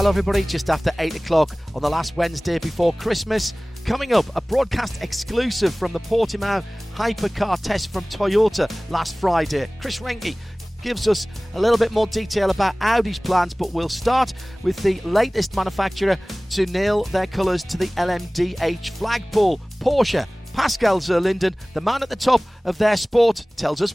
Hello, everybody. Just after 8 o'clock on the last Wednesday before Christmas. Coming up, a broadcast exclusive from the Portimao hypercar test from Toyota last Friday. Chris Reinke gives us a little bit more detail about Audi's plans, but we'll start with the latest manufacturer to nail their colours to the LMDH flagpole, Porsche. Pascal Zurlinden, the man at the top of their sport, tells us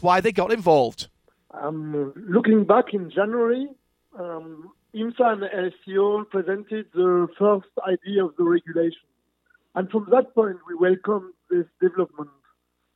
why they got involved. Um, looking back in January, um, IMSA and ACO presented the first idea of the regulation. And from that point, we welcomed this development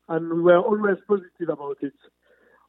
and we were always positive about it.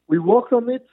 We worked on it,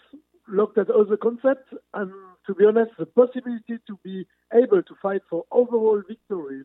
looked at other concepts, and to be honest, the possibility to be able to fight for overall victories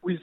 with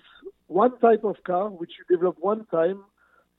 one type of car, which you develop one time,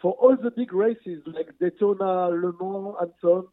for all the big races like Daytona, Le Mans, and so on,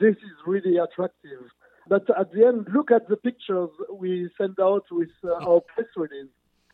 this is really attractive. But at the end, look at the pictures we send out with uh, our press release.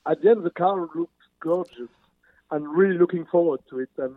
At the end, the car looks gorgeous and really looking forward to it. And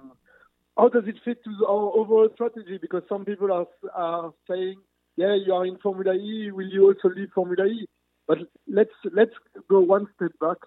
how does it fit to our overall strategy? Because some people are, are saying, yeah, you are in Formula E, will you also leave Formula E? But let's, let's go one step back.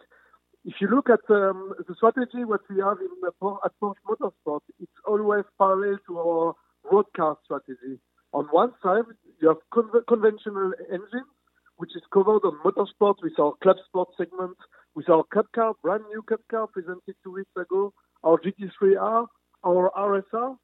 If you look at um, the strategy, what we have in the, at Porsche Motorsport, it's always parallel to our road car strategy. On one side, you have con- conventional engines, which is covered on motorsport with our club sport segment, with our cup car, brand new cup car presented two weeks ago, our GT3R, our RSR.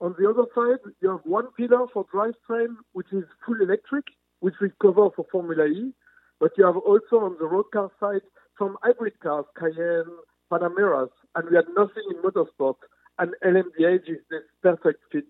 On the other side, you have one pillar for drivetrain, which is full electric, which we cover for Formula E. But you have also on the road car side some hybrid cars, Cayenne, Panameras, and we had nothing in motorsport. And LMDH is this perfect fit.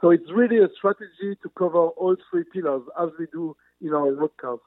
So it's really a strategy to cover all three pillars as we do in our road cars.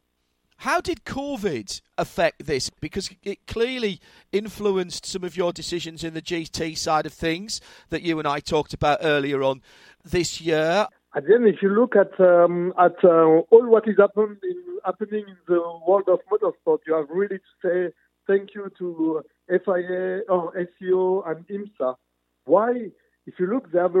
How did COVID affect this? Because it clearly influenced some of your decisions in the GT side of things that you and I talked about earlier on this year. And then, if you look at um, at uh, all what is happened in, happening in the world of motorsport, you have really to say thank you to FIA or ACO and IMSA. Why? If you look, they have a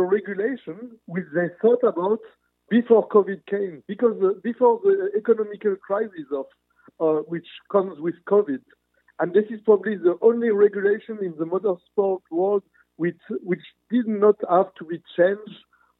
regulation which they thought about before COVID came, because uh, before the economical crisis of uh, which comes with COVID, and this is probably the only regulation in the motorsport world which which did not have to be changed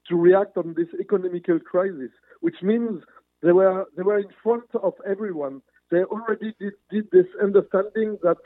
to react on this economical crisis, which means they were they were in front of everyone. They already did, did this understanding that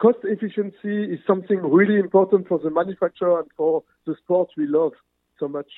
cost efficiency is something really important for the manufacturer and for the sport we love so much.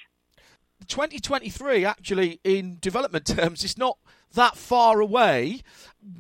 2023, actually, in development terms, is not that far away.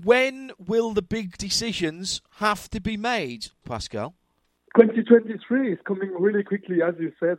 When will the big decisions have to be made, Pascal? 2023 is coming really quickly, as you said.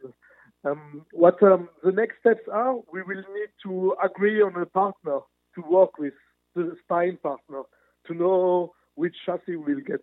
Um, what um, the next steps are, we will need to agree on a partner to work with, the spine partner, to know which chassis we'll get.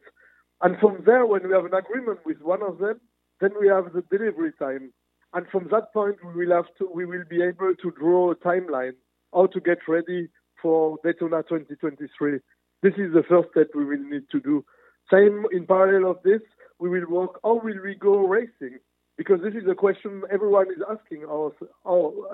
And from there, when we have an agreement with one of them, then we have the delivery time. And from that point, we will have to, we will be able to draw a timeline, how to get ready for Daytona 2023. This is the first step we will need to do. Same in parallel of this, we will work, how will we go racing? Because this is a question everyone is asking us,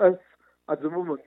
us at the moment.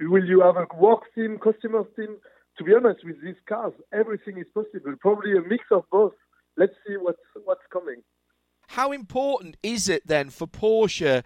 Will you have a work team, customer team? To be honest, with these cars, everything is possible. Probably a mix of both let's see what's what's coming. How important is it then for Porsche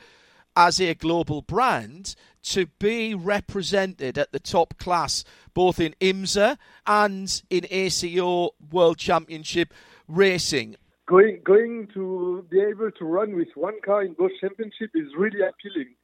as a global brand to be represented at the top class, both in IMSA and in ACO World Championship racing? Going, going to be able to run with one car in both championships is really appealing.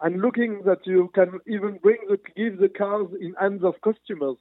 And looking that you can even bring the give the cars in hands of customers,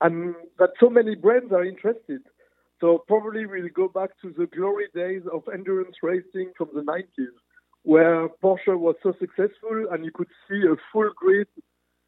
and that so many brands are interested. So probably we'll go back to the glory days of endurance racing from the 90s, where Porsche was so successful and you could see a full grid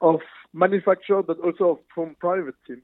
of manufacturer, but also from private teams.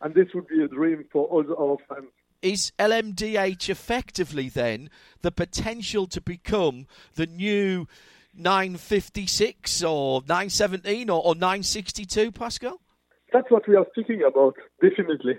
and this would be a dream for all our fans. Is LMDH effectively then the potential to become the new 956 or 917 or, or 962, Pascal? That's what we are speaking about, definitely.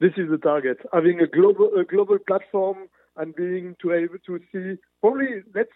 This is the target, having a global a global platform and being to able to see probably let's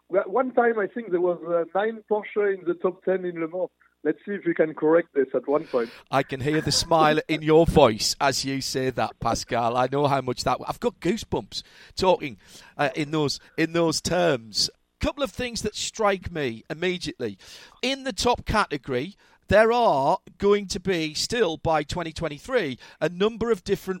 one time I think there was uh, nine Porsche in the top ten in Le Mans. Let's see if we can correct this at one point. I can hear the smile in your voice as you say that, Pascal. I know how much that. I've got goosebumps talking uh, in those in those terms. Couple of things that strike me immediately in the top category there are going to be still by 2023 a number of different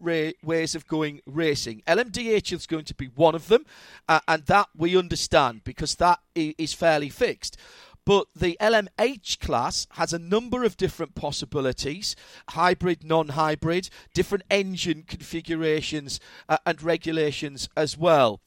ra- ways of going racing. LMDH is going to be one of them, uh, and that we understand because that is fairly fixed. But the LMH class has a number of different possibilities hybrid, non hybrid, different engine configurations, uh, and regulations as well.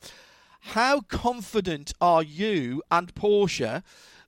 How confident are you and Porsche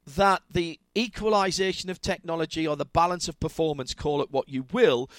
that the equalization of technology or the balance of performance, call it what you will,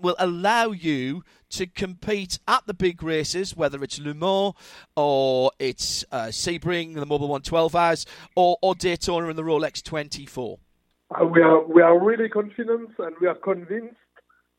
will allow you to compete at the big races, whether it's Le Mans or it's uh, Sebring, the Mobil 112 hours, or, or Daytona and the Rolex 24? Uh, we are we are really confident and we are convinced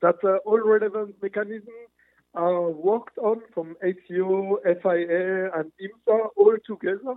that uh, all relevant mechanisms are worked on from ACO, FIA, and IMSA all together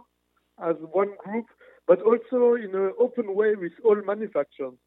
as one group but also in an open way with all manufacturers.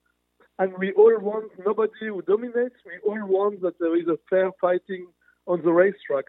And we all want nobody who dominates. We all want that there is a fair fighting on the racetrack.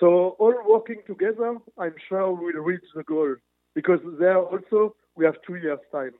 So all working together, I'm sure we'll reach the goal because there also we have two years' time.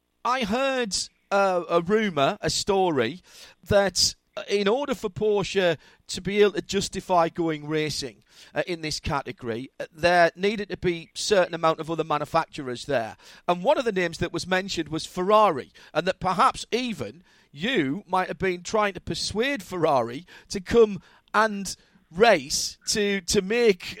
I heard uh, a rumor, a story that in order for Porsche to be able to justify going racing uh, in this category, uh, there needed to be certain amount of other manufacturers there. And one of the names that was mentioned was Ferrari, and that perhaps even you might have been trying to persuade Ferrari to come and race to to make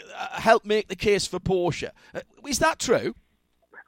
uh, help make the case for Porsche. Uh, is that true?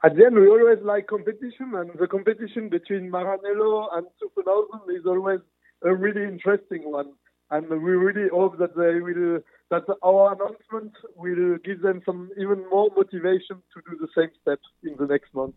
At the end, we always like competition, and the competition between Maranello and Zuffenhausen is always a really interesting one, and we really hope that they will that our announcement will give them some even more motivation to do the same steps in the next month.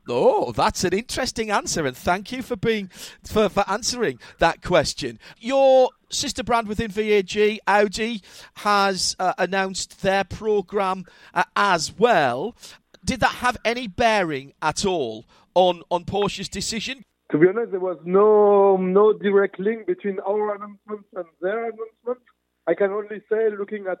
Oh, that's an interesting answer, and thank you for being for, for answering that question. Your sister brand within VAG, Audi, has uh, announced their program uh, as well. Did that have any bearing at all on on Porsche's decision? To be honest, there was no no direct link between our announcement and their announcement. I can only say, looking at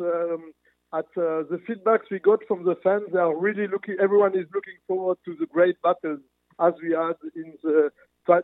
um, at uh, the feedbacks we got from the fans, they are really looking. Everyone is looking forward to the great battles as we had in the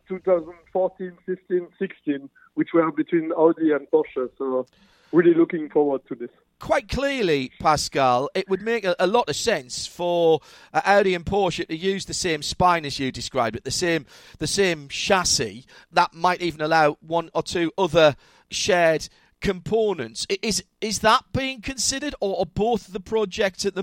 2014, 15, 16, which were between Audi and Porsche. So, really looking forward to this quite clearly, Pascal, it would make a, a lot of sense for uh, Audi and Porsche to use the same spine as you described it, the same the same chassis. That might even allow one or two other shared components. Is is that being considered, or are both the projects at the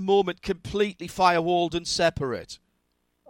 moment completely firewalled and separate?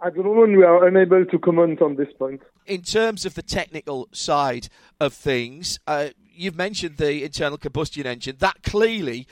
At the moment, we are unable to comment on this point. In terms of the technical side of things, uh, you've mentioned the internal combustion engine. That clearly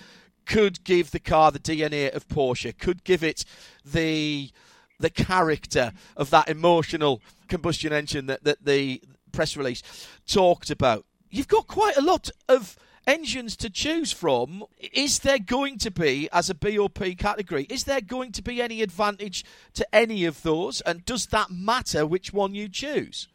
could give the car the DNA of Porsche, could give it the the character of that emotional combustion engine that, that the press release talked about. You've got quite a lot of engines to choose from. Is there going to be, as a BOP category, is there going to be any advantage to any of those? And does that matter which one you choose?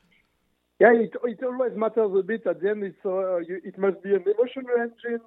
Yeah, it, it always matters a bit. At the end, it's, uh, you, it must be an emotional engine,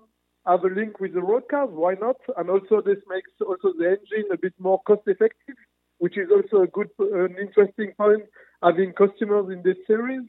have a link with the road cars. Why not? And also, this makes also the engine a bit more cost effective, which is also a good, an interesting point having customers in this series.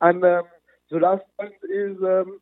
And um, the last point is um,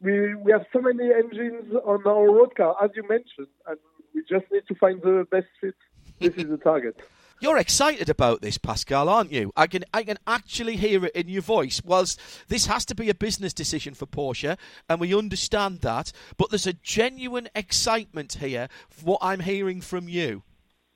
we we have so many engines on our road car, as you mentioned, and we just need to find the best fit. This is the target. You're excited about this, Pascal, aren't you? I can I can actually hear it in your voice. Whilst this has to be a business decision for Porsche, and we understand that, but there's a genuine excitement here. What I'm hearing from you.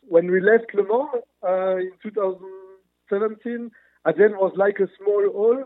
When we left Le Mans uh, in 2017, Agen was like a small hole,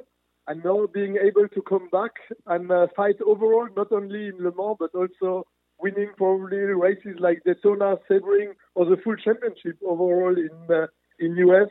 and now being able to come back and uh, fight overall, not only in Le Mans, but also winning probably races like Daytona, Sebring, or the full championship overall in uh, in US.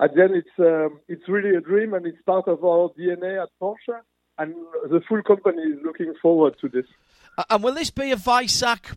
Again, it's um, it's really a dream, and it's part of our DNA at Porsche, and the full company is looking forward to this. And will this be a Weissach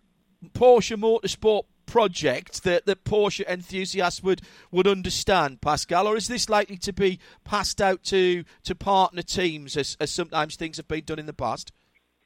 Porsche Motorsport project that, that Porsche enthusiasts would, would understand, Pascal, or is this likely to be passed out to, to partner teams as, as sometimes things have been done in the past?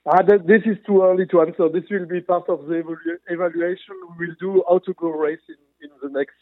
Uh, this is too early to answer. This will be part of the evalu- evaluation we will do how to go race in, in the next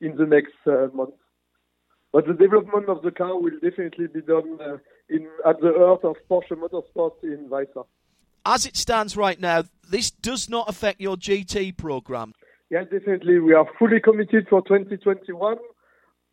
in the next uh, month. But the development of the car will definitely be done uh, in at the heart of Porsche Motorsport in Weissach. As it stands right now, this does not affect your GT program. Yeah, definitely. We are fully committed for 2021.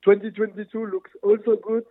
2022 looks also good.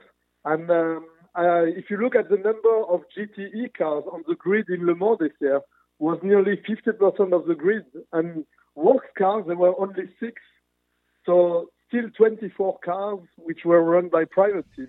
And um, uh, if you look at the number of GTE cars on the grid in Le Mans this year, was nearly 50% of the grid. And works cars, there were only six. So still 24 cars which were run by private teams.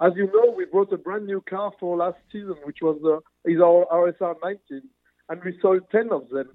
As you know, we brought a brand new car for last season, which was uh, is our RSR 19, and we sold 10 of them.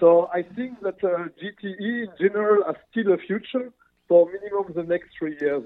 So I think that uh, GTE in general has still a future for minimum the next three years.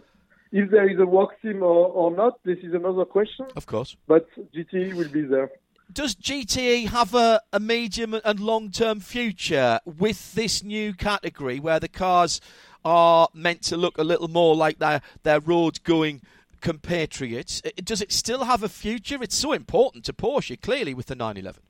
If there is a work team or, or not, this is another question. Of course. But GTE will be there. Does GTE have a, a medium and long term future with this new category where the cars are meant to look a little more like their, their road going compatriots? Does it still have a future? It's so important to Porsche, clearly, with the 911.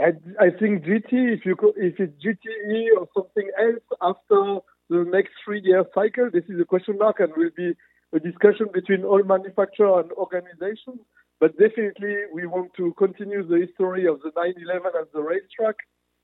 I, I think GT, if you if it's GTE or something else after the next three-year cycle, this is a question mark and will be a discussion between all manufacturer and organization. But definitely, we want to continue the history of the 911 as the racetrack,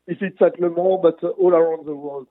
if it's at Le Mans, but all around the world.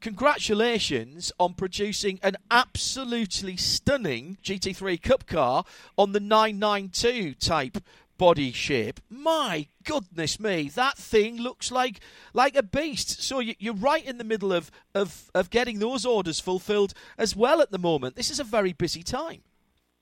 Congratulations on producing an absolutely stunning GT3 Cup car on the 992 type body shape. My goodness me, that thing looks like like a beast. So you're right in the middle of, of, of getting those orders fulfilled as well at the moment. This is a very busy time.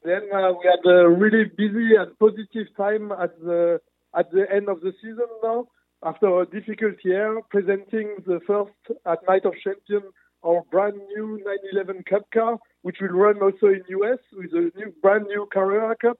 Then uh, we had a really busy and positive time at the at the end of the season now. After a difficult year, presenting the first at Night of Champions our brand new 911 Cup car, which will run also in US with a new brand new Carrera Cup.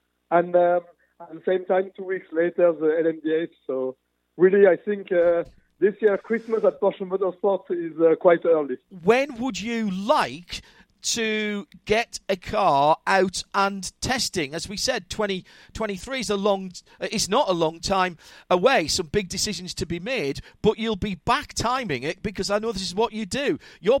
And um, the same time, two weeks later, the LMDH. So really, I think uh, this year Christmas at Porsche Motorsport is uh, quite early. When would you like to get a car out and testing. As we said, 2023 is a long, it's not a long time away. Some big decisions to be made, but you'll be back timing it because I know this is what you do. You're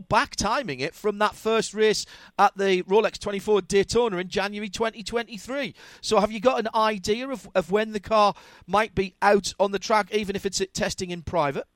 back timing it from that first race at the Rolex 24 Daytona in January 2023. So have you got an idea of, of when the car might be out on the track, even if it's testing in private?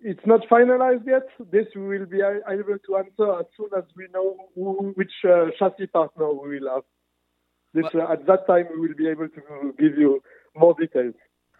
It's not finalized yet. This we will be able to answer as soon as we know who, which uh, chassis partner we will have. This, uh, at that time, we will be able to give you more details.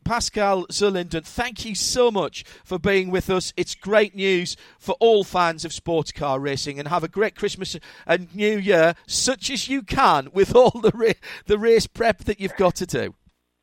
Pascal Zurlinden, thank you so much for being with us. It's great news for all fans of sports car racing, and have a great Christmas and New Year, such as you can, with all the ra- the race prep that you've got to do.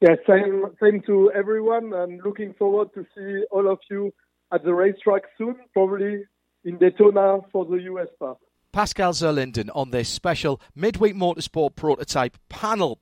Yeah, same same to everyone, and looking forward to see all of you at the racetrack soon, probably in Daytona for the US part. Pascal Zurlinden on this special midweek motorsport prototype panel.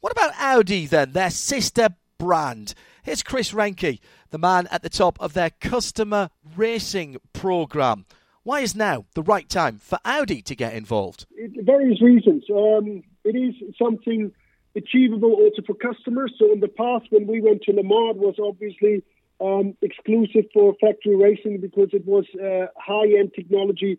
What about Audi then, their sister brand? Here's Chris Reinke, the man at the top of their customer racing program. Why is now the right time for Audi to get involved? It, various reasons. Um, it is something achievable also for customers. So in the past, when we went to Le Mans, it was obviously um, exclusive for factory racing because it was uh, high-end technology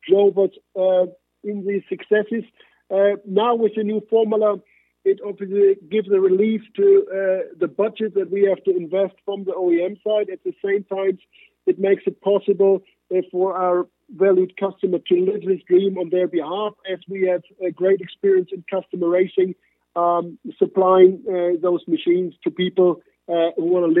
drove us uh, in these successes. Uh, now with the new formula, it obviously gives a relief to uh, the budget that we have to invest from the OEM side. At the same time, it makes it possible uh, for our valued customer to live this dream on their behalf, as we have a great experience in customer racing, um, supplying uh, those machines to people uh, who want to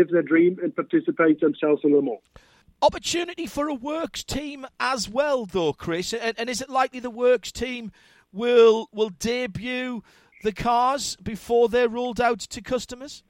live their dream and participate themselves a little more. Opportunity for a works team as well, though, Chris. And, and is it likely the works team will will debut the cars before they're rolled out to customers?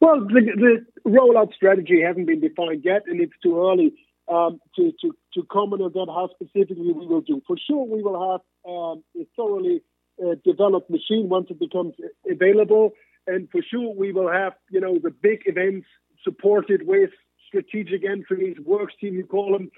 Well, the, the rollout strategy hasn't been defined yet, and it's too early um, to, to, to comment on that, how specifically we will do. For sure, we will have um, a thoroughly uh, developed machine once it becomes available, and for sure, we will have, you know, the big events supported with strategic entries, works team, you call them,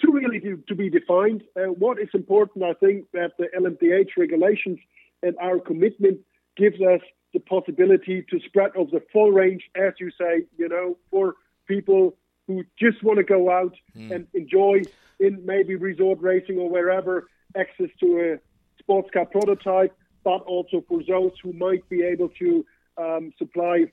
to really to, to be defined. Uh, what is important, I think, that the LMDH regulations and our commitment gives us the possibility to spread over the full range, as you say, you know, for people who just want to go out mm. and enjoy in maybe resort racing or wherever access to a sports car prototype, but also for those who might be able to um, supply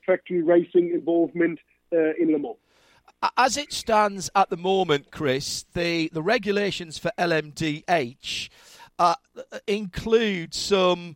factory racing involvement uh, in Le Mans. As it stands at the moment, Chris, the, the regulations for LMDH uh, include some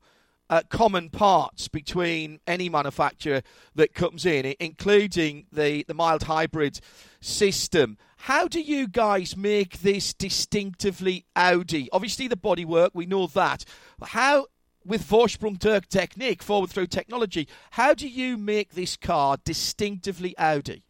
uh, common parts between any manufacturer that comes in, including the, the mild hybrid system. How do you guys make this distinctively Audi? Obviously, the bodywork, we know that. How, with Vorsprung durch Technik, forward throw technology, how do you make this car distinctively Audi?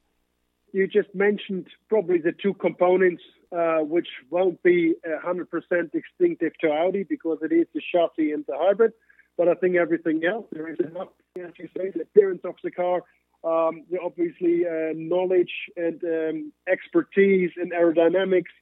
You just mentioned probably the two components uh, which won't be 100% distinctive to Audi because it is the chassis and the hybrid. But I think everything else, there is enough, as you say, the appearance of the car, um, obviously uh, knowledge and um, expertise in aerodynamics,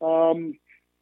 um,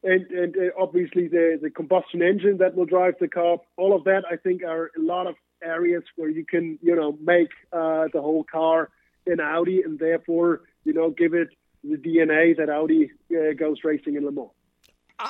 and, and uh, obviously the, the combustion engine that will drive the car. All of that, I think, are a lot of areas where you can, you know, make uh, the whole car in Audi, and therefore, you know, give it the DNA that Audi uh, goes racing in Le Mans.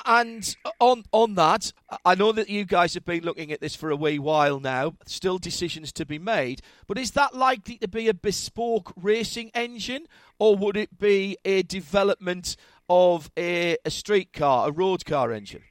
And on on that, I know that you guys have been looking at this for a wee while now. Still decisions to be made, but is that likely to be a bespoke racing engine, or would it be a development of a, a street car, a road car engine?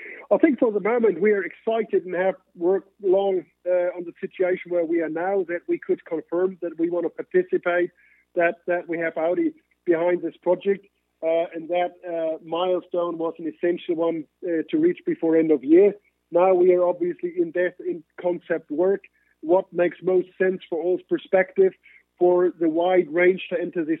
I think for the moment we are excited and have worked long uh, on the situation where we are now that we could confirm that we want to participate, that that we have Audi behind this project uh, and that uh, milestone was an essential one uh, to reach before end of year. Now we are obviously in depth in concept work. What makes most sense for all perspective for the wide range to enter this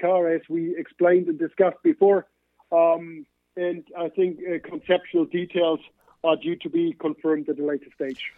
car, as we explained and discussed before. Um, and I think uh, conceptual details are due to be confirmed at a later stage.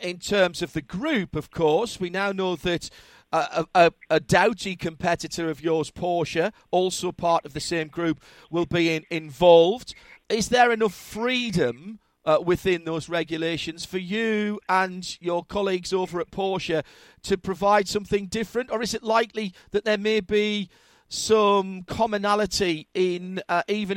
In terms of the group, of course, we now know that a, a, a doughty competitor of yours, Porsche, also part of the same group, will be in, involved. Is there enough freedom uh, within those regulations for you and your colleagues over at Porsche to provide something different, or is it likely that there may be some commonality in uh, even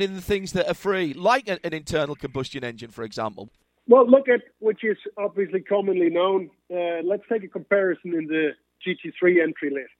in the things that are free, like an, an, internal combustion engine, for example? Well, look at which is obviously commonly known. Uh, let's take a comparison in the GT3 entry list.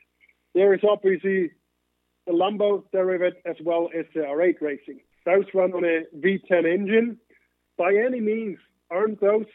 There is obviously the Lambo derivative as well as the R8 racing. Those run on a V10 engine. By any means, aren't those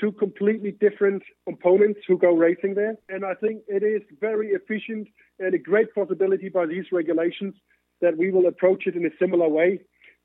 two completely different components who go racing there? And I think it is very efficient and a great possibility by these regulations that we will approach it in a similar way,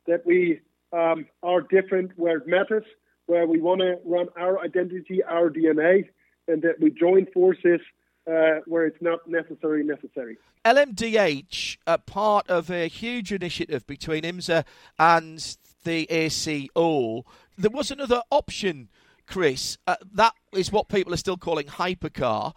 that we um, are different where it matters, where we want to run our identity, our DNA, and that we join forces uh, where it's not necessarily necessary. LMDH, a part of a huge initiative between IMSA and the ACO. There was another option, Chris. Uh, that is what people are still calling hypercar.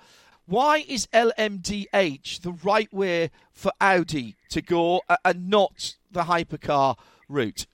Why is LMDH the right way for Audi to go uh, and not the hypercar route?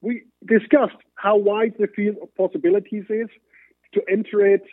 We discussed how wide the field of possibilities is to enter it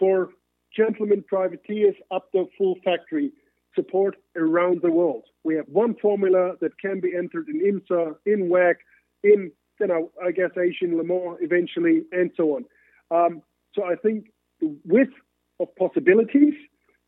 for gentlemen privateers up to full factory support around the world. We have one formula that can be entered in IMSA, in WEC, in, you know, I guess Asian Le Mans eventually, and so on. Um, so I think the width of possibilities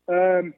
um,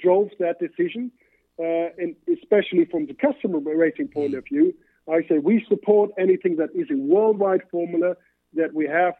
drove that decision, uh, and especially from the customer rating point of view, I say we support anything that is a worldwide formula that we have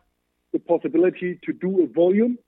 the possibility to do a volume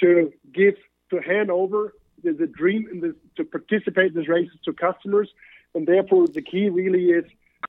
to give, to hand over the, the dream and the, to participate in these races to customers. And therefore, the key really is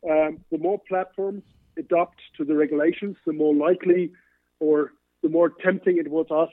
um, the more platforms adopt to the regulations, the more likely or the more tempting it was us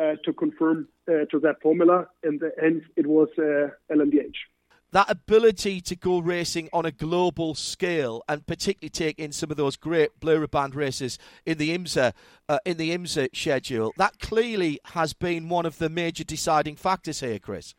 uh, to confirm uh, to that formula, and hence it was uh, LMDH that ability to go racing on a global scale and particularly take in some of those great blue band races in the IMSA uh, in the IMSA schedule that clearly has been one of the major deciding factors here Chris.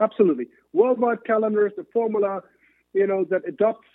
Absolutely. Worldwide calendars the formula you know that adopts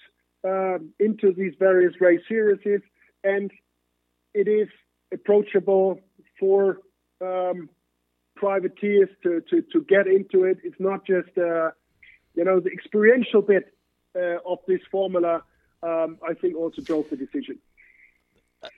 um, into these various race series and it is approachable for um, privateers to, to, to get into it it's not just uh, you know, the experiential bit uh, of this formula, um, I think, also drove the decision.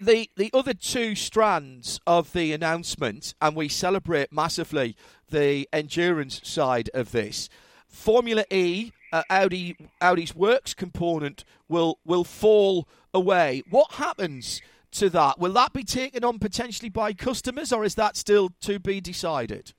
The the other two strands of the announcement, and we celebrate massively the endurance side of this. Formula E, uh, Audi Audi's works component will will fall away. What happens to that? Will that be taken on potentially by customers, or is that still to be decided?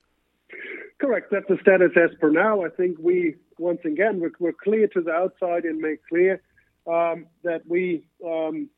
Correct. That's the status as per now. I think we once again, we're, we're clear to the outside and make clear um, that we um,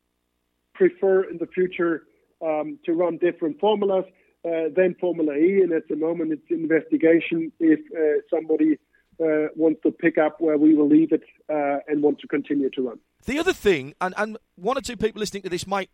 prefer in the future um, to run different formulas uh, than Formula E. And at the moment, it's investigation if uh, somebody uh, wants to pick up where we will leave it uh, and want to continue to run. The other thing, and, and one or two people listening to this might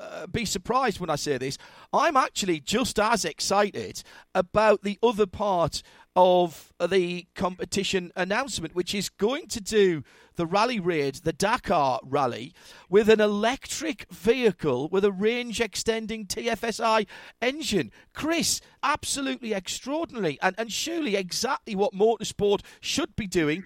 uh, be surprised when I say this. I'm actually just as excited about the other part of the competition announcement, which is going to do the rally raid, the Dakar rally, with an electric vehicle with a range extending TFSI engine. Chris, absolutely extraordinary, and, and surely exactly what motorsport should be doing,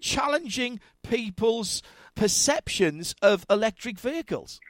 challenging people's perceptions of electric vehicles.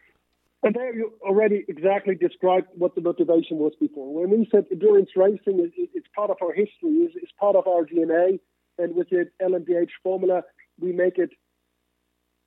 And there you already exactly described what the motivation was before. When we said endurance racing is it's part of our history, it's, it's part of our DNA, and with the LMDH formula, we make it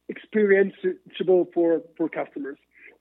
experienceable for, for customers.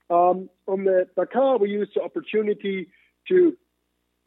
Um, on the Dakar, we used the opportunity to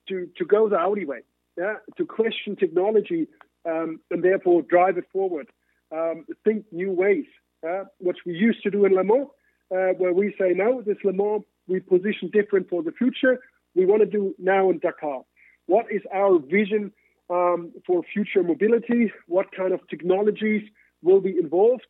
to to go the Audi way, yeah, to question technology um, and therefore drive it forward, um, think new ways, uh, which we used to do in Le Mans uh, where we say, no, this Le Mans, we position different for the future. We want to do now in Dakar. What is our vision um, for future mobility? What kind of technologies will be involved?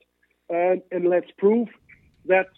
And, and let's prove that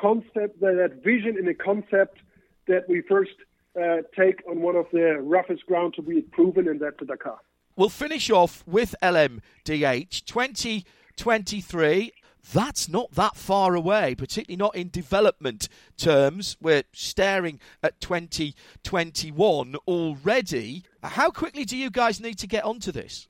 concept, that, that vision in a concept that we first uh, take on one of the roughest ground to be proven, and that's the Dakar. We'll finish off with LMDH 2023 that's not that far away, particularly not in development terms. We're staring at 2021 already. How quickly do you guys need to get onto this?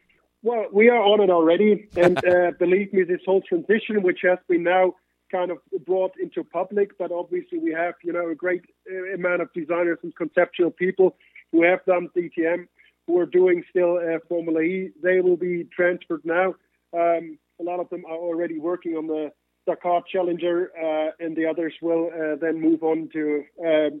Well, we are on it already, and uh, believe me, this whole transition, which has been now kind of brought into public, but obviously we have, you know, a great uh, amount of designers and conceptual people who have done DTM, who are doing still uh, Formula E. They will be transferred now. Um, a lot of them are already working on the Dakar Challenger, uh, and the others will uh, then move on to, um,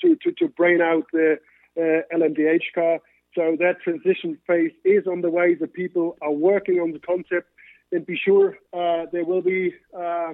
to, to to brain out the uh, LMDH car. So that transition phase is on the way. The people are working on the concept, and be sure uh, there will be uh,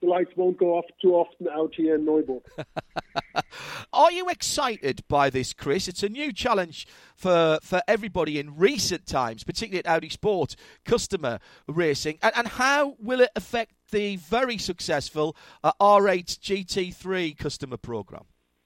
the lights won't go off too often out here in Neuburg. Are you excited by this, Chris? It's a new challenge for, for everybody in recent times, particularly at Audi Sport customer racing. And, and how will it affect the very successful uh, R8 GT3 customer program?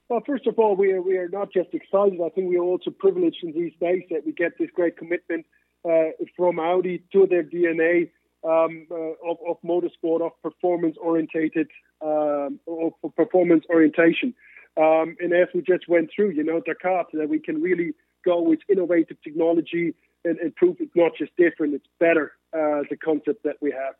Well, first of all, we are, we are not just excited. I think we are also privileged in these days that we get this great commitment uh, from Audi to their DNA um, uh, of, of, motorsport, of performance orientated, um, of performance orientation. Um, and as we just went through, you know, Dakar, that we can really go with innovative technology and, and prove it's not just different, it's better, uh, the concept that we have.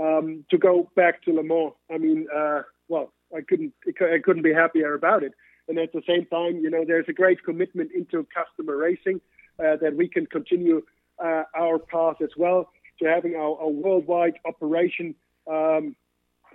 Um, to go back to Le Mans, I mean, uh, well, I couldn't, I couldn't be happier about it. And at the same time, you know, there's a great commitment into customer racing uh, that we can continue uh, our path as well to having our, our worldwide operation um,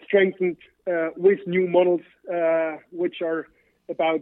strengthened uh, with new models, uh, which are about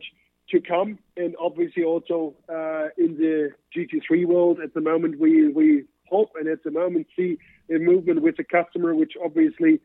to come, and obviously also uh, in the GT3 world at the moment, we we hope and at the moment see a movement with the customer, which obviously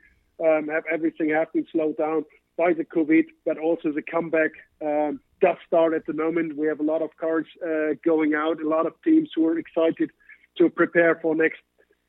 um, have everything have been slowed down. by the COVID, but also the comeback um, does start at the moment. We have a lot of cars uh, going out, a lot of teams who are excited to prepare for next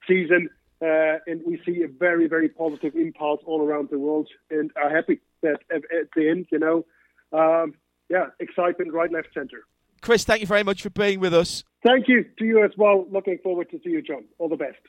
season. Uh, and we see a very, very positive impulse all around the world and are happy that at, at the end, you know, um, yeah, excitement right, left, center. Chris, thank you very much for being with us. Thank you to you as well. Looking forward to see you, John. All the best.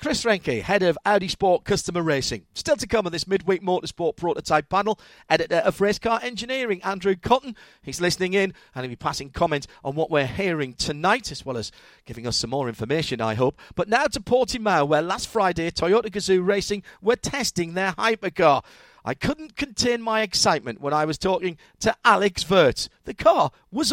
Chris Reinke, head of Audi Sport Customer Racing. Still to come on this midweek motorsport prototype panel, editor of Race Car Engineering, Andrew Cotton. He's listening in and he'll be passing comment on what we're hearing tonight, as well as giving us some more information, I hope. But now to Portimao, where last Friday Toyota Gazoo Racing were testing their hypercar. I couldn't contain my excitement when I was talking to Alex Wurz. The car was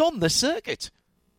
on the circuit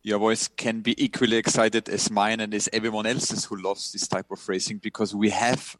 your voice can be equally excited as mine and as everyone else's who loves this type of racing because we have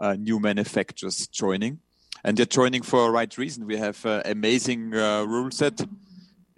uh, new manufacturers joining and they're joining for a right reason. We have uh, amazing uh, rule set.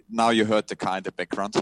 Now you heard the car in the background.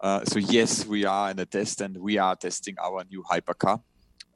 Uh, so yes, we are in a test and we are testing our new hypercar.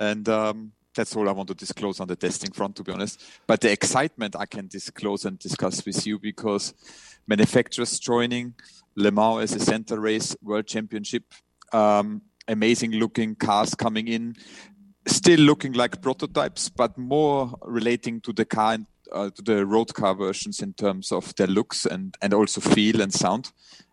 And um, that's all I want to disclose on the testing front, to be honest. But the excitement I can disclose and discuss with you because manufacturers joining, Le Mans as a center race, World Championship, um, amazing looking cars coming in, still looking like prototypes, but more relating to the car and uh, to the road car versions in terms of their looks and and also feel and sound.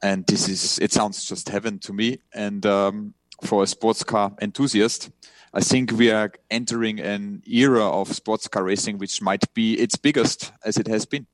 And this is it sounds just heaven to me. And um, for a sports car enthusiast, I think we are entering an era of sports car racing which might be its biggest as it has been.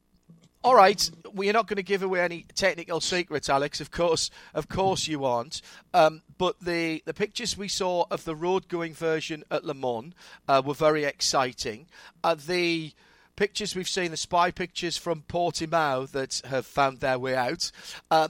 All right, we are not going to give away any technical secrets, Alex. Of course, of course, you aren't. Um, but the the pictures we saw of the road going version at Le Mans uh, were very exciting. Uh, the pictures we've seen, the spy pictures from Portimao that have found their way out. Uh,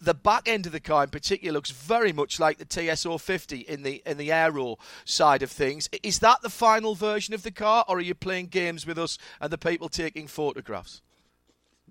the back end of the car in particular looks very much like the TS050 in the in the aero side of things. Is that the final version of the car, or are you playing games with us and the people taking photographs?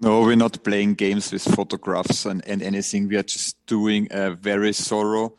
No, we're not playing games with photographs and, and anything. We are just doing a very thorough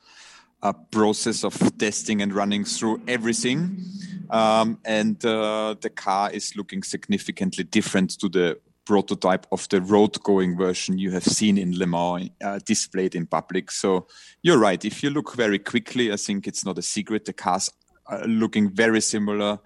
uh, process of testing and running through everything. Um, and uh, the car is looking significantly different to the prototype of the road going version you have seen in Le Mans uh, displayed in public. So you're right. If you look very quickly, I think it's not a secret. The cars are looking very similar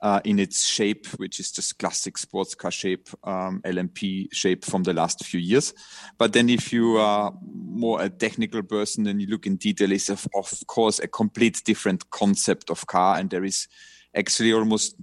uh, in its shape, which is just classic sports car shape, um, LMP shape from the last few years. But then if you are more a technical person and you look in detail, it's of, of course a complete different concept of car. And there is actually almost,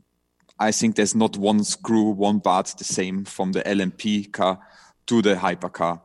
I think there's not one screw, one part the same from the LMP car to the hypercar.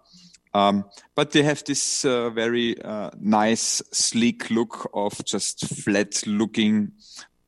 Um, but they have this uh, very uh, nice, sleek look of just flat looking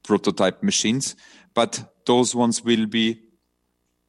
prototype machines, but those ones will be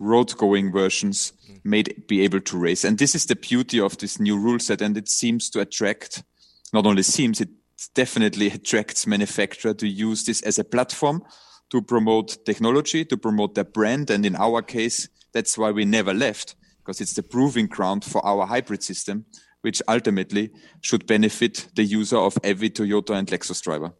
road going versions made be able to race. And this is the beauty of this new rule set. And it seems to attract, not only seems, it definitely attracts manufacturer to use this as a platform to promote technology, to promote their brand. And in our case, that's why we never left because it's the proving ground for our hybrid system, which ultimately should benefit the user of every Toyota and Lexus driver.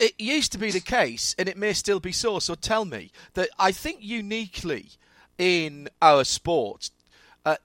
It used to be the case, and it may still be so. So tell me that I think uniquely in our sport, uh,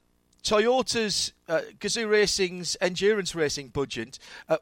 Toyota's uh, Gazoo Racing's endurance racing budget uh,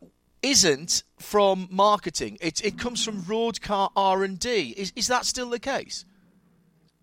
isn't from marketing. It it comes from road car R and D. Is is that still the case?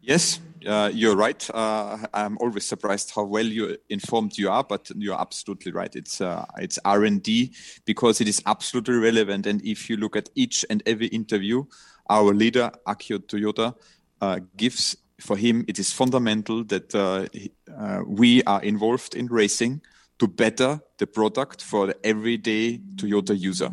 Yes, uh, you're right. Uh, I'm always surprised how well you informed you are, but you're absolutely right. It's uh, it's R and D because it is absolutely relevant. And if you look at each and every interview, our leader Akio Toyoda uh, gives for him, it is fundamental that uh, uh, we are involved in racing to better the product for the everyday Toyota user,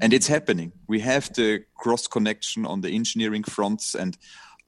and it's happening. We have the cross connection on the engineering fronts and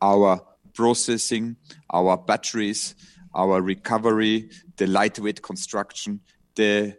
our processing, our batteries, our recovery, the lightweight construction, the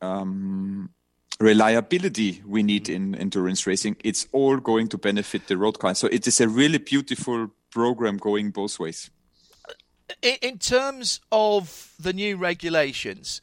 um, reliability we need in endurance racing, it's all going to benefit the road car. So it is a really beautiful program going both ways. In terms of the new regulations,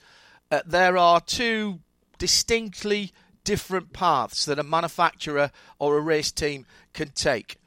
uh, there are two distinctly different paths that a manufacturer or a race team can take.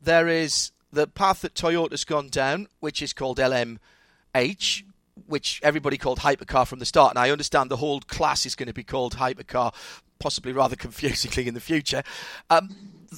There is the path that Toyota's gone down, which is called LMH, which everybody called hypercar from the start, and I understand the whole class is going to be called hypercar, possibly rather confusingly in the future. Um,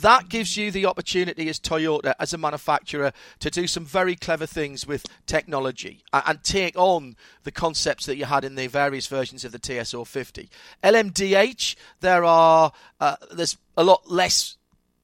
that gives you the opportunity as Toyota, as a manufacturer, to do some very clever things with technology and, take on the concepts that you had in the various versions of the TS050. LMDH, there are uh, there's a lot less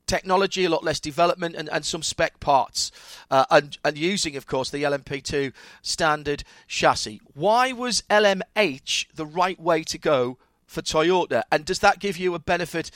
technology, a lot less development, and, and some spec parts, uh, and, and using, of course, the LMP2 standard chassis. Why was LMH the right way to go for Toyota? And does that give you a benefit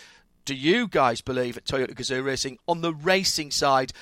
do you guys believe at Toyota Gazoo Racing on the racing side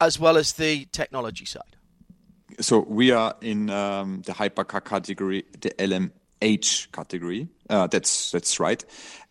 as well as the technology side? So we are in um, the hypercar category, the LMH category. Uh, that's that's right,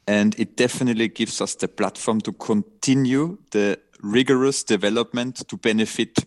and it definitely gives us the platform to continue the rigorous development to benefit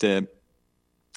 the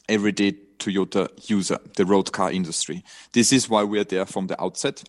everyday Toyota user, the road car industry. This is why we are there from the outset,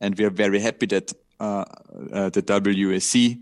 and we are very happy that uh, uh, the WEC,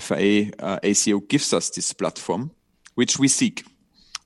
FIA, uh, ACO gives us this platform, which we seek.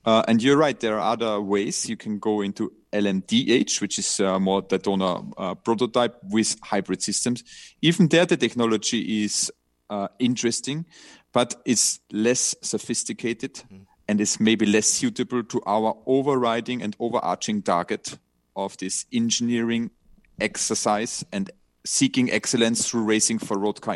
and you're right, there are other ways you can go into LMDH, which is uh, more Daytona uh, prototype with hybrid systems. Even there, the technology is uh, interesting, but it's less sophisticated mm. and is maybe less suitable to our overriding and overarching target of this engineering exercise and seeking excellence through racing for road car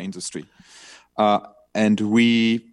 industry. Uh, and we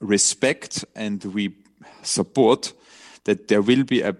respect and we support that there will be a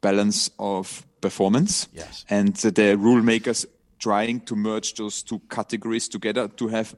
balance of performance yes. and the rule makers trying to merge those two categories together to have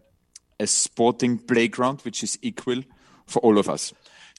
a sporting playground which is equal for all of us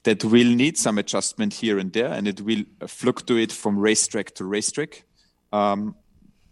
that will need some adjustment here and there and it will fluctuate from racetrack to racetrack um,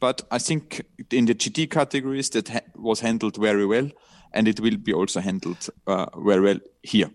but I think in the GT categories that ha- was handled very well, and it will be also handled uh, very well here.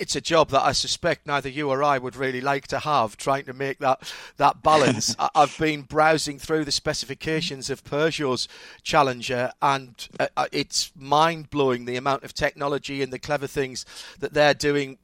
It's a job that I suspect neither you or I would really like to have, trying to make that that balance. I've been browsing through the specifications of Peugeot's Challenger, and uh, uh, it's mind blowing the amount of technology and the clever things that they're doing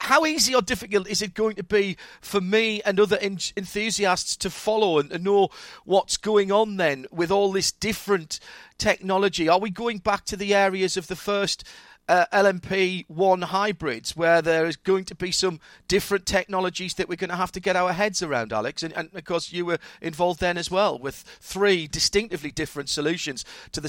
how easy or difficult is it going to be for me and other en- enthusiasts to follow and, know what's going on then with all this different technology? Are we going back to the areas of the first uh, LMP1 hybrids where there is going to be some different technologies that we're going to have to get our heads around, Alex? And, and of course, you were involved then as well with three distinctively different solutions to the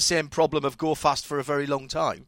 same problem of go fast for a very long time.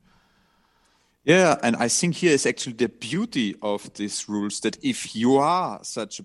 Yeah, and I think here is actually the beauty of these rules that if you are such a,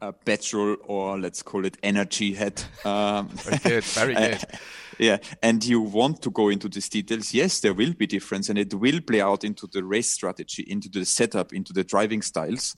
a petrol or let's call it energy head, um, very good, very good. yeah, and you want to go into these details, yes, there will be difference, and it will play out into the race strategy, into the setup, into the driving styles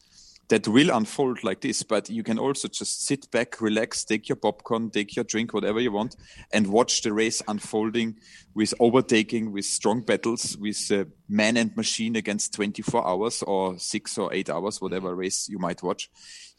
that will unfold like this. But you can also just sit back, relax, take your popcorn, take your drink, whatever you want, and watch the race unfolding with overtaking, with strong battles, with uh, man and machine against 24 hours or six or eight hours, whatever race you might watch.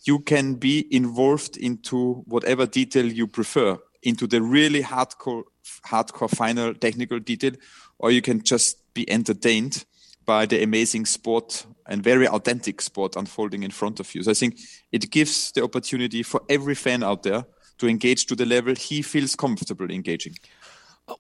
You can be involved into whatever detail you prefer, into the really hardcore, hardcore final technical detail, or you can just be entertained by the amazing sport and very authentic sport unfolding in front of you. So I think it gives the opportunity for every fan out there to engage to the level he feels comfortable engaging.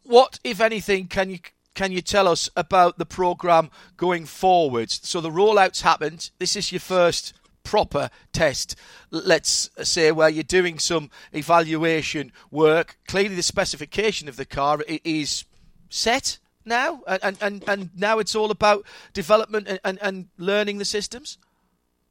What, if anything, can you can you tell us about the program going forward? So the rollouts happened. This is your first proper test, let's say, where you're doing some evaluation work. Clearly, the specification of the car is set now, and and and now it's all about development and, and, and learning the systems.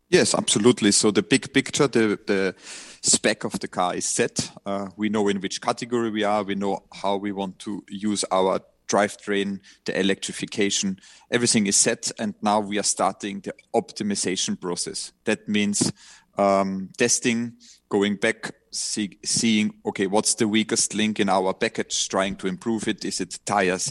Yes, absolutely. So the big picture, the the spec of the car is set. Uh, we know in which category we are. We know how we want to use our drivetrain, the electrification. Everything is set, and now we are starting the optimization process. That means um, testing, going back, see, seeing, okay, what's the weakest link in our package, trying to improve it. Is it tires?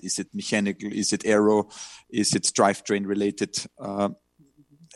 Is it mechanical? Is it aero? Is it drivetrain related? Uh,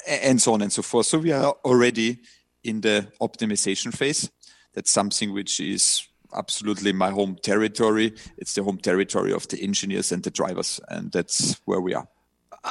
and so on and so forth. So we are already in the optimization phase. That's something which is absolutely my home territory. It's the home territory of the engineers and the drivers, and that's where we are.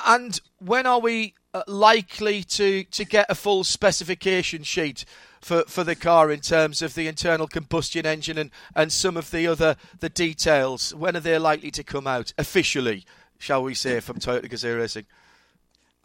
And when are we uh, likely to, to get a full specification sheet for, for the car in terms of the internal combustion engine and, and some of the other the details? When are they likely to come out officially, shall we say, from Toyota Gazoo Racing?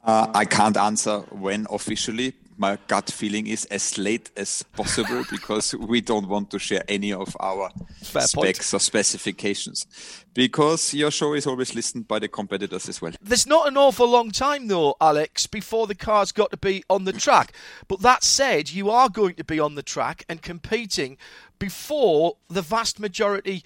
Uh, I can't answer when officially. My gut feeling is as late as possible because we don't want to share any of our Fair specs point. or specifications. Because your show is always listened by the competitors as well. There's not an awful long time, though, Alex, before the car's got to be on the track. But that said, you are going to be on the track and competing before the vast majority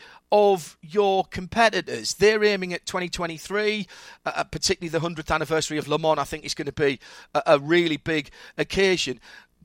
of your competitors. They're aiming at 2023, uh, uh, particularly the 100th anniversary of Le Mans, I think is going to be a, a really big occasion.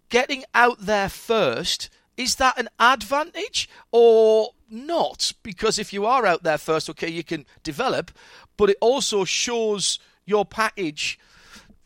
Getting out there first, is that an advantage or not? Because if you are out there first, okay, you can develop, but it also shows your package,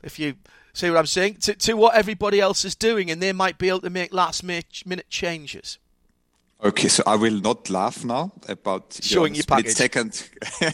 if you see what I'm saying, to, to what everybody else is doing, and they might be able to make last minute changes. Okay, so I will not laugh now about Showing your split second.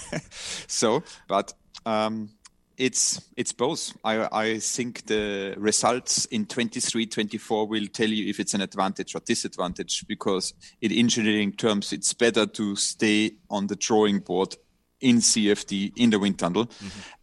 so, but um, it's it's both. I I think the results in 23, 24 will tell you if it's an advantage or disadvantage because in engineering terms, it's better to stay on the drawing board in CFD in the wind tunnel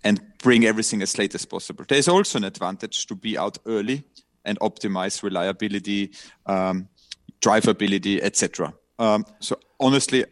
and bring everything as late as possible. There's also an advantage to be out early and optimize reliability. Um, drivability, etc. Um, so honestly,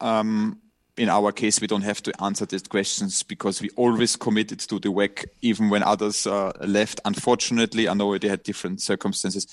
um, in our case, we don't have to answer these questions because we always committed to the WEC, even when others uh, left. Unfortunately, I know they had different circumstances.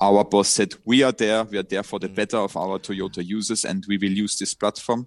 Our boss said, "We are there. We are there for the better of our Toyota users, and we will use this platform."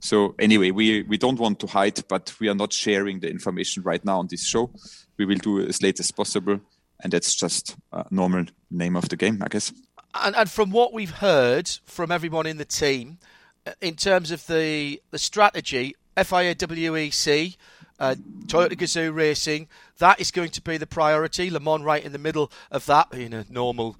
So anyway, we we don't want to hide, but we are not sharing the information right now on this show. We will do it as late as possible, and that's just a normal name of the game, I guess. And, and from what we've heard from everyone in the team, uh, in terms of the the strategy, FIA WEC, uh, Toyota Gazoo Racing, that is going to be the priority. Le Mans right in the middle of that in a normal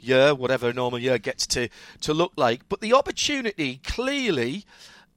year, whatever a normal year gets to, to look like. But the opportunity clearly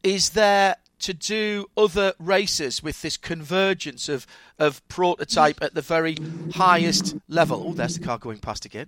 is there to do other races with this convergence of of prototype at the very highest level. Oh, there's the car going past again.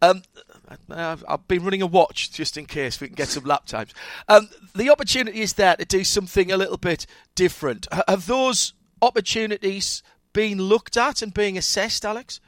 Um, I've been running a watch just in case we can get some lap times. Um, the opportunity is there to do something a little bit different. Have those opportunities been looked at and being assessed, Alex?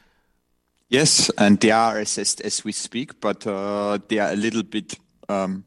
Yes, and they are assessed as we speak, but uh, they are a little bit, um,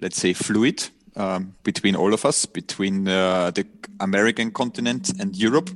let's say, fluid um, between all of us, between uh, the American continent and Europe.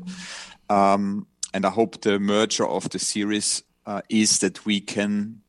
Um, and I hope the merger of the series uh, is that we can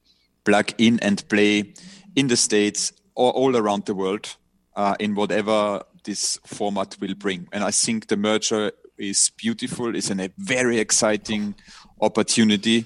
plug in and play in the States or all around the world uh, in whatever this format will bring. And I think the merger is beautiful, is a very exciting opportunity.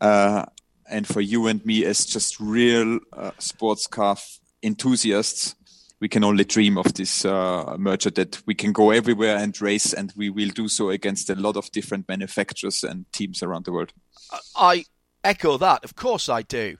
Uh, and for you and me, as just real uh, sports car enthusiasts, we can only dream of this uh, merger that we can go everywhere and race, and we will do so against a lot of different manufacturers and teams around the world. I echo that. Of course, I do.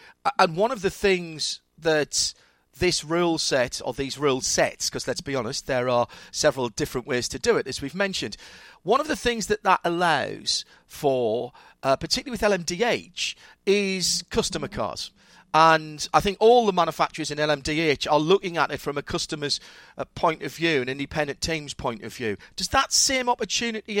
And one of the things that this rule set, or these rule sets, because let's be honest, there are several different ways to do it, as we've mentioned. One of the things that that allows for, uh, particularly with LMDH, is customer cars. And I think all the manufacturers in LMDH are looking at it from a customer's uh, point of view, an independent team's point of view. Does that same opportunity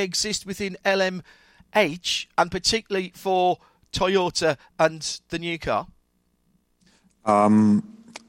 exist within LMH, and particularly for Toyota and the new car? Um,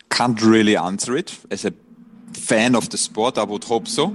can't really answer it. As a fan of the sport, I would hope so.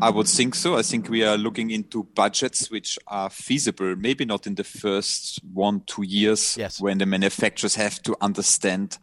I would think so. I think we are looking into budgets which are feasible, maybe not in the first one, two years Yes. when the manufacturers have to understand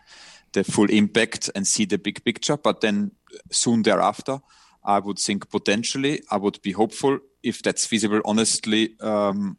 the full impact and see the big picture, but then soon thereafter. I would think potentially, I would be hopeful if that's feasible. Honestly, um,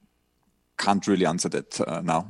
can't really answer that uh, now.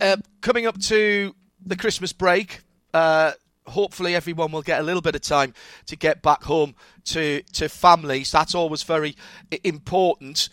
uh, coming up to the Christmas break, uh, hopefully everyone will get a little bit of time to get back home to to families. That's always very important.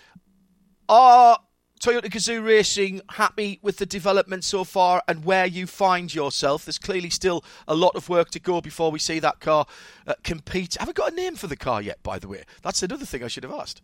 Are Toyota Gazoo Racing happy with the development so far and where you find yourself? There's clearly still a lot of work to go before we see that car uh, compete. Have I got a name for the car yet? By the way, that's another thing I should have asked.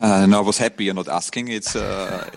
Uh, no, I was happy you're not asking. It's uh,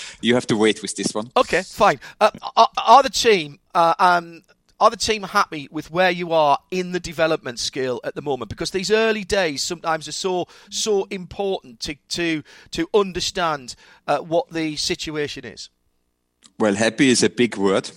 you have to wait with this one. Okay, fine. Uh, are, are, the team uh, um, are the team happy with where you are in the development skill at the moment? Because these early days sometimes are so so important to to to understand uh, what the situation is. Well, happy is a big word,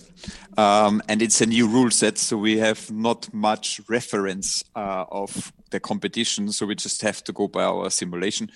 um, and it's a new rule set, so we have not much reference uh, of the competition, so we just have to go by our simulation.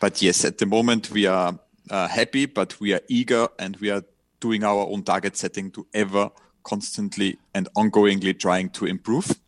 But yes, at the moment we are uh, happy, but we are eager and we are doing our own target setting to ever constantly and ongoingly trying to improve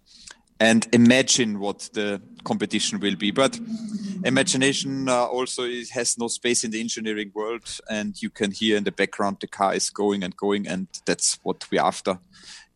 and imagine what the competition will be. But imagination uh, also has no space in the engineering world, and you can hear in the background the car is going and going, and that's what we're after.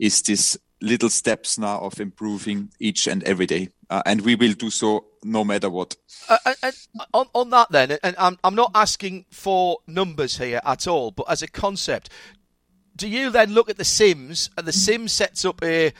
Is this little steps now of improving each and every day, uh, and we will do so no matter what. Uh, and, and on, on that, then, and I'm I'm not asking for numbers here at all, but as a concept, do you then look at the Sims and the Sim sets up a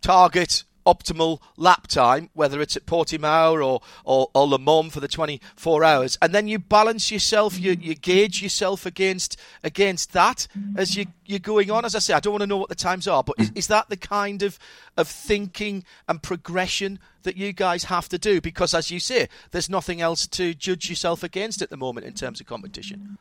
target optimal lap time, whether it's at Portimao or, or, or Le Mans for the 24 hours, and then you balance yourself, you, you gauge yourself against against that as you, you're going on. As I say, I don't want to know what the times are, but is, is that the kind of, of thinking and progression that you guys have to do? Because, as you say, there's nothing else to judge yourself against at the moment in terms of competition.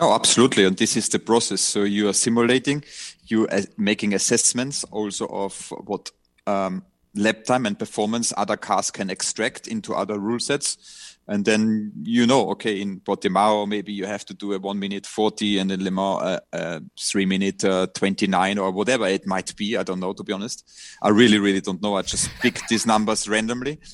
No, absolutely, and this is the process. So you are simulating, you are making assessments also of what um, lap time and performance other cars can extract into other rule sets. And then you know, okay, in Portimao, maybe you have to do a one minute 40 and in Le Mans, uh, uh, three minute uh, 29 or whatever it might be. I don't know, to be honest. I really, really don't know. I just pick these numbers randomly.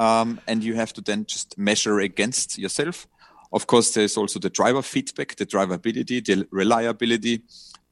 Um, and you have to then just measure against yourself. Of course, there's also the driver feedback, the drivability, the reliability,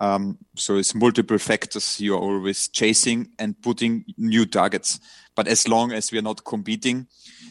um, so it's multiple factors you're always chasing and putting new targets. But as long as we are not competing,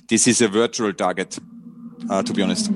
this is a virtual target, uh, to be honest.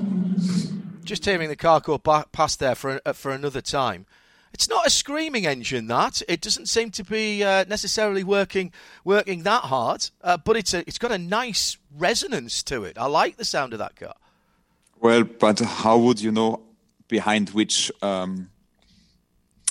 Just hearing the car go past there for uh, for another time. It's not a screaming engine that it doesn't seem to be uh, necessarily working working that hard, uh, but it's a, it's got a nice resonance to it. I like the sound of that car. Well, but how would you know behind which um,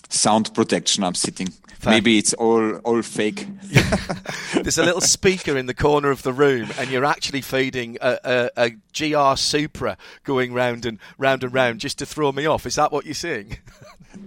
sound protection I'm sitting. Fair. Maybe it's all all fake. There's a little speaker in the corner of the room, and you're actually feeding a, a, a, GR Supra going round and round and round just to throw me off. Is that what you're seeing?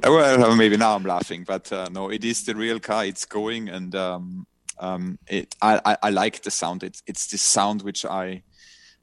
Uh, well, maybe now I'm laughing, but uh, no, it is the real car. It's going, and um, um, it, I, I, I, like the sound. It's it's the sound which I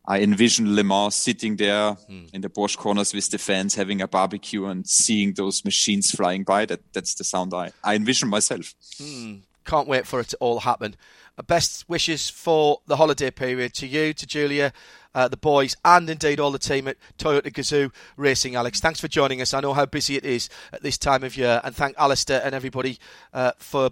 I envision Le Mans sitting there mm. in the Porsche corners with the fans having a barbecue and seeing those machines flying by. That that's the sound I, I envision myself. Mm. Can't wait for it to all happen. Uh, best wishes for the holiday period to you, to Julia, uh, the boys, and indeed all the team at Toyota Gazoo Racing. Alex, thanks for joining us. I know how busy it is at this time of year, and thank Alistair and everybody uh, for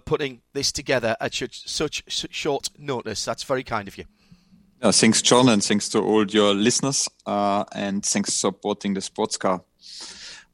putting this together at such, such short notice. That's very kind of you. Thanks, John, and thanks to all your listeners, uh, and thanks for supporting the sports car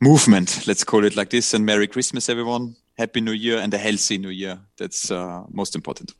movement. Let's call it like this. And Merry Christmas, everyone. Happy New Year and a healthy New Year. That's uh, most important.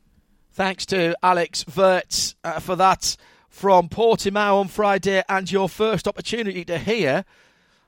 Thanks to Alex Wurz uh, for that from Portimao on Friday, and your first opportunity to hear,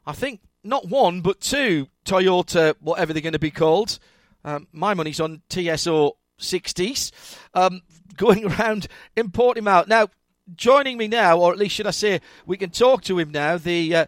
I think, not one but two Toyota, whatever they're going to be called. Um, my money's on TSO 60s. Um, going around importing him out. Now, joining me now, or at least should I say, we can talk to him now, the uh,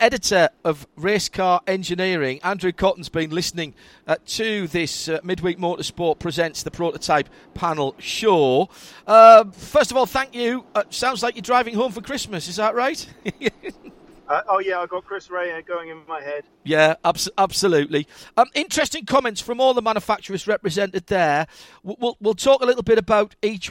editor of Racecar Engineering, Andrew Cotton's been listening uh, to this uh, Midweek Motorsport Presents the Prototype panel show. Uh, first of all, thank you. Uh, sounds like you're driving home for Christmas, is that right? Uh, oh yeah, I got Chris Rea going in my head. Yeah, abs- absolutely. Um, interesting comments from all the manufacturers represented there. We'll, we'll talk a little bit about each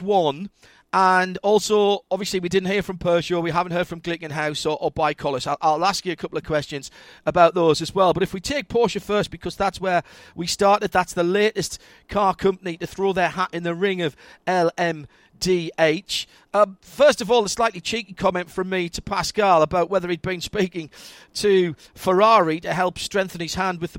one. And also, obviously, we didn't hear from Peugeot. We haven't heard from Glickenhaus or, or ByKolles. I'll, I'll, ask you a couple of questions about those as well. But if we take Porsche first, because that's where we started, that's the latest car company to throw their hat in the ring of LM. DH. Um, first of all, a slightly cheeky comment from me to Pascal about whether he'd been speaking to Ferrari to help strengthen his hand with the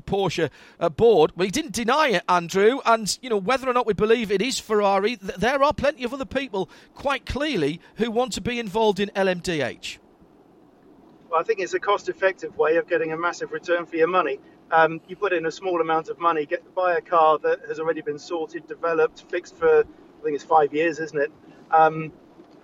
Porsche uh, board. Well, he didn't deny it, Andrew. And, you know, whether or not we believe it is Ferrari, th- there are plenty of other people, quite clearly, who want to be involved in LMDH. Well, I think it's a cost-effective way of getting a massive return for your money. Um, you put in a small amount of money, get buy a car that has already been sorted, developed, fixed for I think it's five years, isn't it? Um,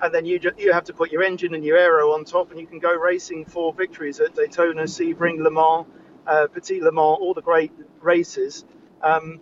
and then you you have to put your engine and your aero on top, and you can go racing for victories at Daytona, Sebring, Le Mans, uh, Petit Le Mans, all the great races. Um,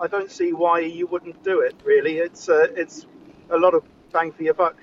I don't see why you wouldn't do it. Really, it's uh, it's a lot of bang for your buck.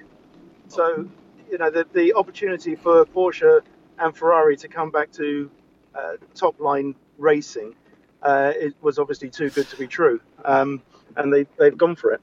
So, you know, the the opportunity for Porsche and Ferrari to come back to uh, top line racing uh, it was obviously too good to be true, um, and they they've gone for it.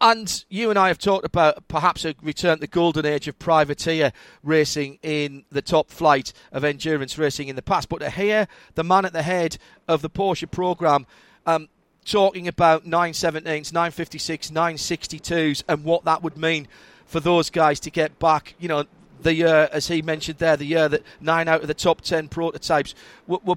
And you and I have talked about perhaps a return to the golden age of privateer racing in the top flight of endurance racing in the past. But hear the man at the head of the Porsche program um, talking about 917s, 956, 962s, and what that would mean for those guys to get back, you know, the year, as he mentioned there, the year that nine out of the top ten prototypes were, were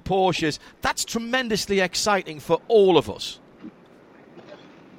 Porsches. That's tremendously exciting for all of us.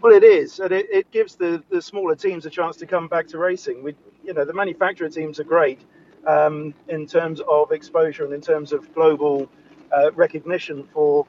Well, it is, and it, it gives the, the smaller teams a chance to come back to racing. We, you know, the manufacturer teams are great um, in terms of exposure and in terms of global uh, recognition for,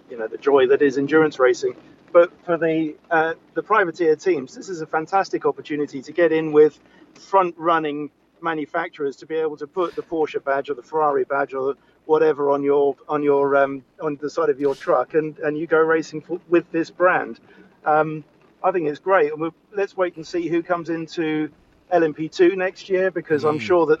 you know, the joy that is endurance racing. But for the uh, the privateer teams, this is a fantastic opportunity to get in with front running manufacturers to be able to put the Porsche badge or the Ferrari badge or whatever on your on your um, on the side of your truck, and and you go racing for, with this brand. Um, I think it's great, and we'll, let's wait and see who comes into LMP2 next year because mm. I'm sure that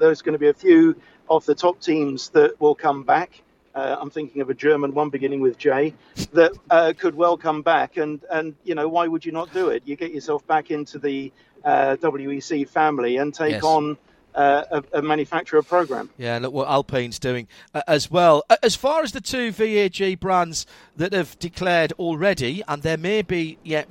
there's going to be a few of the top teams that will come back. Uh, I'm thinking of a German one beginning with J that uh, could well come back, and and you know why would you not do it? You get yourself back into the uh, WEC family and take yes. on uh, a, a, manufacturer program. Yeah, look what Alpine's doing uh, as well. As far as the two VAG brands that have declared already, and there may be yet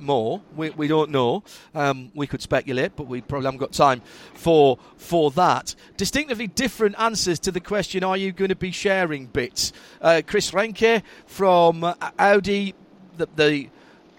more, we, we don't know. Um, we could speculate, but we probably haven't got time for for that. Distinctively different answers to the question: Are you going to be sharing bits? Uh, Chris Reinke from Audi, the, the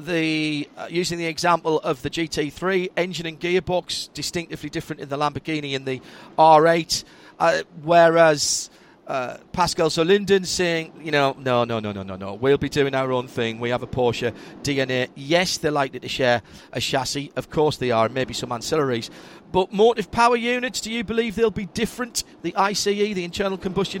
the uh, using the example of the GT3 engine and gearbox distinctively different in the Lamborghini and the R8, uh, whereas. Uh, Pascal Zurlinden saying, you know, no, no, no, no, no, no. We'll be doing our own thing. We have a Porsche DNA. Yes, they're likely to share a chassis. Of course they are, maybe some ancillaries. But motive power units, do you believe they'll be different? The ICE, the internal combustion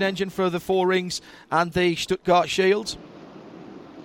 engine for the four rings, and the Stuttgart Shield?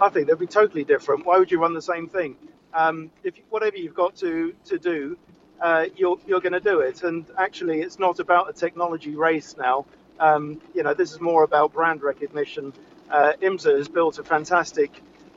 I think they'd be totally different. Why would you run the same thing? Um, if whatever you've got to to do, uh, you're you're going to do it. And actually, it's not about a technology race now. Um, you know, this is more about brand recognition. Uh, IMSA has built a fantastic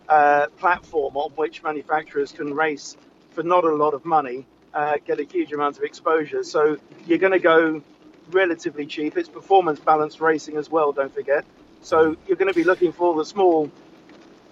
uh, platform on which manufacturers can race for not a lot of money, uh, get a huge amount of exposure. So you're going to go relatively cheap. It's performance balanced racing as well. Don't forget. So you're going to be looking for the small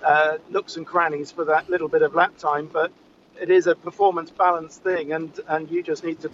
uh, nooks and crannies for that little bit of lap time, but it is a performance balance thing, and, and you just need to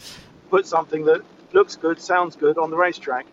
put something that looks good, sounds good on the racetrack.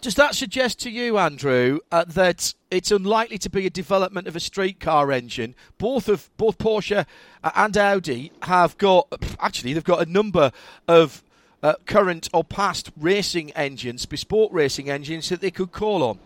Does that suggest to you, Andrew, uh, that it's unlikely to be a development of a street car engine? Both of both Porsche and Audi have got actually they've got a number of uh, current or past racing engines, bespoke racing engines that they could call on.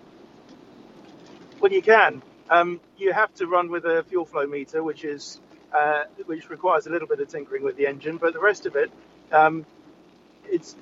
Well, you can. Um, you have to run with a fuel flow meter, which is uh, which requires a little bit of tinkering with the engine, but the rest of it, um, it's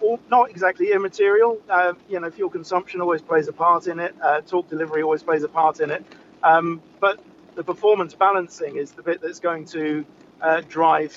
all, not exactly immaterial. Uh, you know, fuel consumption always plays a part in it. Uh, torque delivery always plays a part in it. Um, but the performance balancing is the bit that's going to uh, drive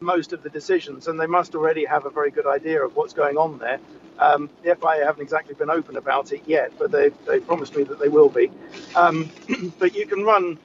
most of the decisions, and they must already have a very good idea of what's going on there. Um, the FIA haven't exactly been open about it yet, but they they promised me that they will be. Um, but you can run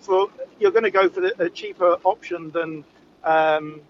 for you're going to go for a cheaper option than um,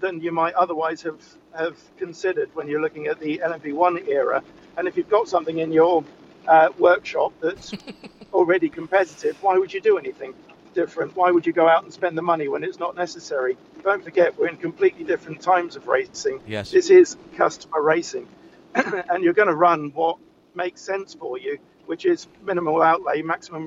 than you might otherwise have have considered when you're looking at the LMP1 era. And if you've got something in your uh, workshop that's already competitive, why would you do anything? different. Why would you go out and spend the money when it's not necessary? Don't forget, we're in completely different times of racing. Yes. This is customer racing. and you're going to run what makes sense for you, which is minimal outlay, maximum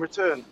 return.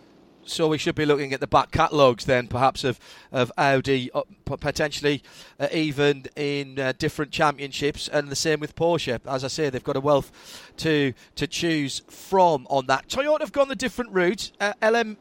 So we should be looking at the back catalogues then, perhaps of of Audi, uh, potentially uh, even in uh, different championships, and the same with Porsche. As I say, they've got a wealth to to choose from on that. Toyota have gone the different route. Uh, LM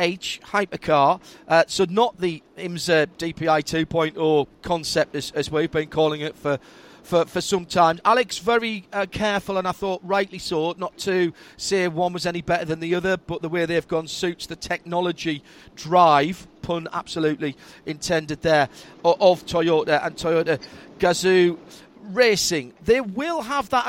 H hypercar. Uh, so not the IMSA DPI 2.0 concept as, as we've been calling it for for, for some time. Alex very uh, careful, and I thought rightly so, not to say one was any better than the other, but the way they've gone suits the technology drive, pun absolutely intended there, of Toyota and Toyota Gazoo. Racing, they will have that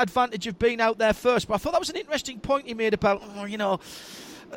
advantage of being out there first. But I thought that was an interesting point he made about, oh, you know,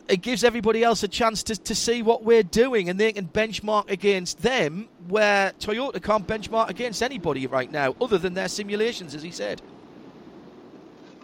it gives everybody else a chance to, to see what we're doing and they can benchmark against them where Toyota can't benchmark against anybody right now other than their simulations, as he said.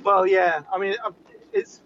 Well, yeah. I mean, um, it's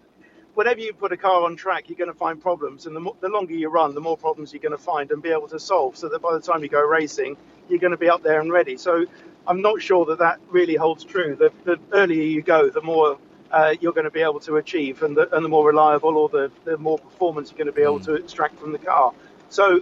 whenever you put a car on track, you're going to find problems, and the, the longer you run, the more problems you're going to find and be able to solve. So that by the time you go racing, you're going to be up there and ready. So I'm not sure that that really holds true. The, the earlier you go, the more uh, you're going to be able to achieve, and the, and the more reliable or the, the more performance you're going to be able mm. to extract from the car. So,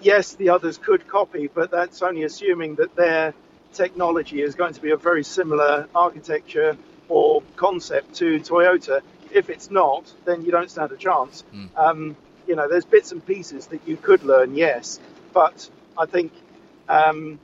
yes, the others could copy, but that's only assuming that their technology is going to be a very similar architecture or concept to Toyota. If it's not, then you don't stand a chance. Mm. Um, you know, there's bits and pieces that you could learn, yes, but I think um,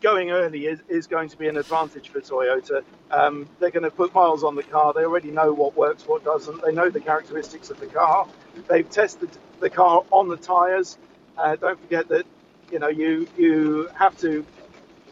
going early is, is going to be an advantage for Toyota. Um, they're going to put miles on the car. They already know what works, what doesn't. They know the characteristics of the car. They've tested the car on the tyres. Uh, don't forget that you know you you have to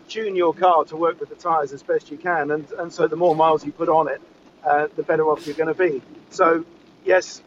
tune your car to work with the tyres as best you can, and and so the more miles you put on it, uh, the better off you're going to be. So yes,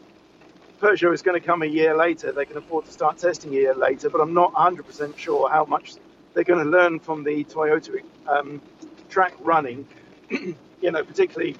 Peugeot is going to come a year later. They can afford to start testing a year later, but I'm not 100% sure how much they're going to learn from the Toyota um, track running, you know, particularly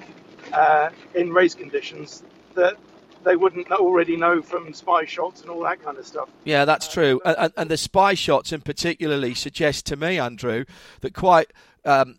uh, in race conditions that they wouldn't already know from spy shots and all that kind of stuff. Yeah, that's true. And, and the spy shots in particularly suggest to me, Andrew, that quite. Um,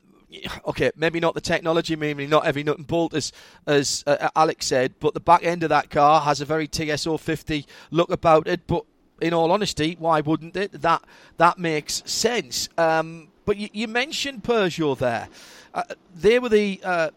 okay, maybe not the technology, maybe not every nut and bolt as as uh, Alex said, but the back end of that car has a very TS050 look about it. But in all honesty, why wouldn't it? That that makes sense. Um, but you, you, mentioned Peugeot there. Uh, they were the. Uh,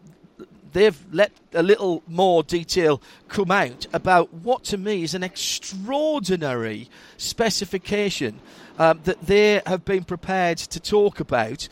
they've let a little more detail come out about what to me is an extraordinary specification um, that they have been prepared to talk about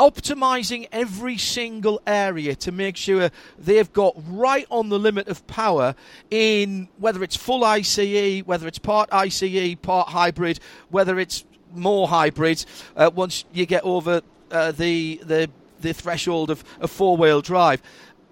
optimizing every single area to make sure they've got right on the limit of power in whether it's full ICE, whether it's part ICE, part hybrid, whether it's more hybrid. Uh, once you get over uh, the the the threshold of, of four wheel drive,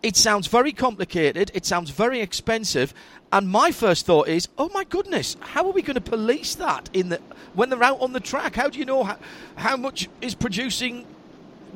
it sounds very complicated. It sounds very expensive. And my first thought is, oh my goodness, how are we going to police that in the when they're out on the track? How do you know how, how much is producing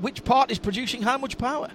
which part is producing how much power.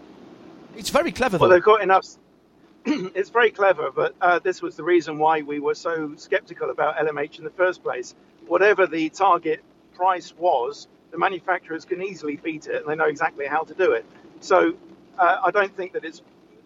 It's very clever, though. Well, they've got enough. it's very clever, but uh, this was the reason why we were so skeptical about LMH in the first place. Whatever the target price was, the manufacturers can easily beat it, and they know exactly how to do it. So uh, I don't think that it's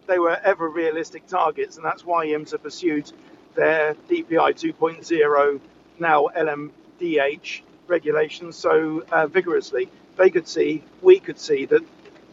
they were ever realistic targets, and that's why IMSA pursued their DPI 2.0 now LMDH regulations so uh, vigorously they could see, we could see that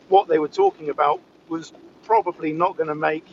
what they were talking about was probably not going to make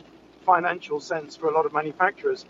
financial sense for a lot of manufacturers.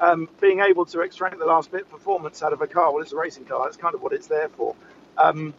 Um, being able to extract the last bit of performance out of a car, well, it's a racing car, that's kind of what it's there for. Um,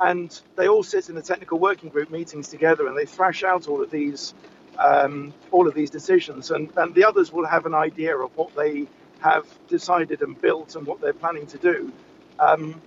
and they all sit in the technical working group meetings together and they thrash out all of these um, all of these decisions and, and the others will have an idea of what they have decided and built and what they're planning to do. Um,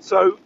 so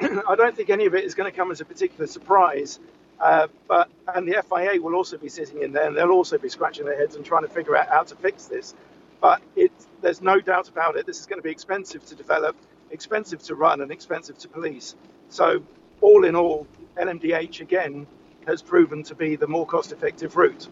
I don't think any of it is going to come as a particular surprise. Uh, but and the FIA will also be sitting in there, and they'll also be scratching their heads and trying to figure out how to fix this. But it, there's no doubt about it. This is going to be expensive to develop, expensive to run, and expensive to police. So all in all, LMDH again has proven to be the more cost-effective route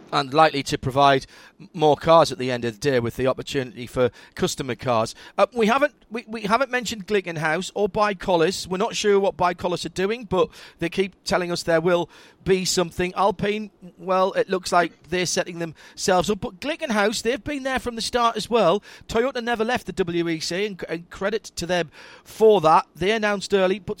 and likely to provide more cars at the end of the day with the opportunity for customer cars. Uh, we haven't we, we haven't mentioned Glickenhaus or ByKolles. We're not sure what ByKolles are doing, but they keep telling us there will be something. Alpine, well, it looks like they're setting themselves up. But Glickenhaus, they've been there from the start as well. Toyota never left the WEC, and, and credit to them for that. They announced early, but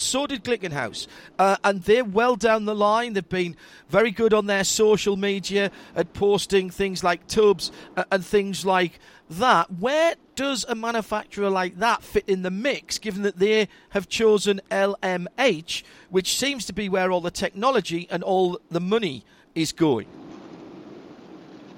so did Glickenhaus. Uh, and they're well down the line. They've been very good on their social media at posting things like tubs uh, and things like that. Where does a manufacturer like that fit in the mix, given that they have chosen LMH, which seems to be where all the technology and all the money is going?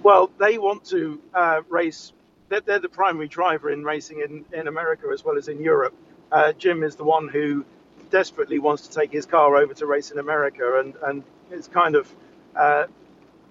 Well, they want to uh, race. They're, they're, the primary driver in racing in, in America as well as in Europe. Uh, Jim is the one who desperately wants to take his car over to race in America, and and it's kind of uh,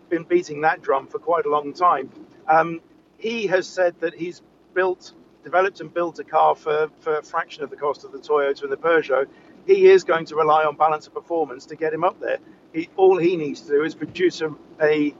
been beating that drum for quite a long time. Um, he has said that he's built, developed and built a car for, for a fraction of the cost of the Toyota and the Peugeot. He is going to rely on balance of performance to get him up there. He, all he needs to do is produce a, a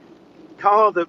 car that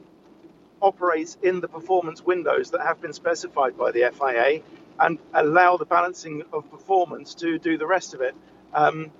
operates in the performance windows that have been specified by the FIA and allow the balancing of performance to do the rest of it. Um,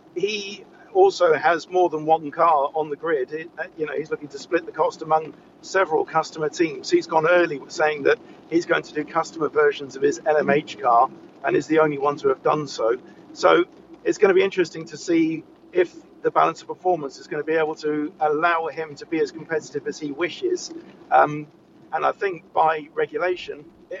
he also has more than one car on the grid. It, uh, you know, he's looking to split the cost among several customer teams. He's gone early saying that he's going to do customer versions of his LMH car and is the only one to have done so. So it's going to be interesting to see if the balance of performance is going to be able to allow him to be as competitive as he wishes. Um, and I think by regulation, it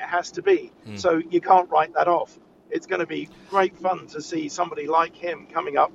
has to be. Mm. So you can't write that off. It's going to be great fun to see somebody like him coming up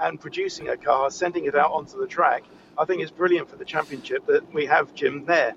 and producing a car, sending it out onto the track, I think it's brilliant for the championship that we have Jim there.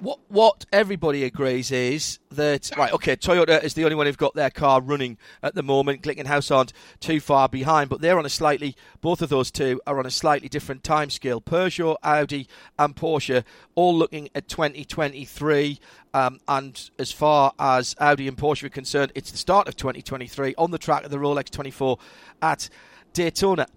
What what everybody agrees is that right, okay, Toyota is the only one who've got their car running at the moment. Glickenhaus aren't too far behind, but they're on a slightly both of those two are on a slightly different time scale. Peugeot, Audi, and Porsche all looking at 2023. Um, and as far as Audi and Porsche are concerned, it's the start of 2023 on the track of the Rolex 24 at Daytona.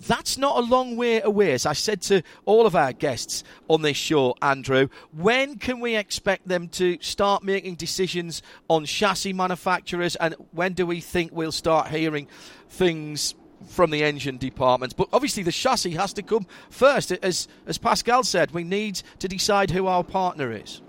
That's not a long way away, as I said to all of our guests on this show, Andrew. When can we expect them to start making decisions on chassis manufacturers, and when do we think we'll start hearing things from the engine departments. But obviously, the chassis has to come first. As as Pascal said, we need to decide who our partner is.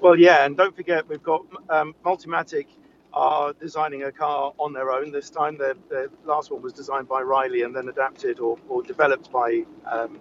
Well, yeah, and don't forget we've got um, Multimatic are designing a car on their own. This time, their, the last one was designed by Riley and then adapted or, or developed by um,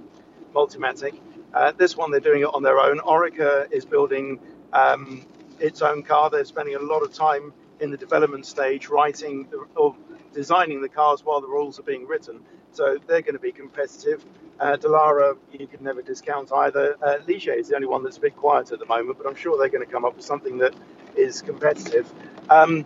Multimatic. Uh, this one, they're doing it on their own. Oreca is building um, its own car. They're spending a lot of time in the development stage writing or designing the cars while the rules are being written. So they're going to be competitive. Uh, Dallara, you can never discount either. Uh, is the only one that's a bit quiet at the moment, but I'm sure they're going to come up with something that is competitive. Um,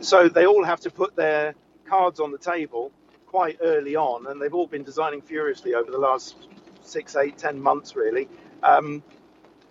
so they all have to put their cards on the table quite early on, and they've all been designing furiously over the last six, eight, ten months, really. Um,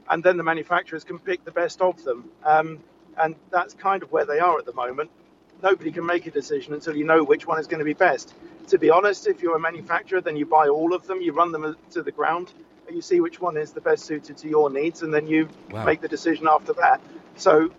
and then the manufacturers can pick the best of them. Um, and that's kind of where they are at the moment. Nobody can make a decision until you know which one is going to be best. To be honest, if you're a manufacturer, then you buy all of them, you run them to the ground, and you see which one is the best suited to your needs, and then you wow. make the decision after that. So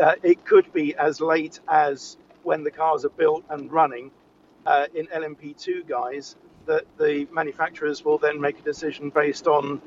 uh, it could be as late as when the cars are built and running uh, in LMP2 guise that the manufacturers will then make a decision based on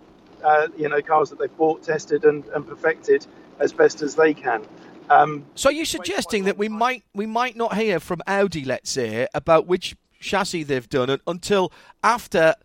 uh, you know cars that they've bought, tested, and, and perfected as best as they can. Um, so, are you suggesting that we might we might not hear from Audi, let's say, about which chassis they've done until after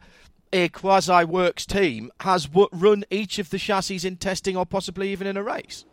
a quasi works team has run each of the chassis in testing or possibly even in a race?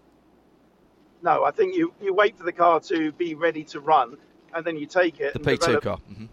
No, I think you, you wait for the car to be ready to run, and then you take it. The P2 car. Mm-hmm.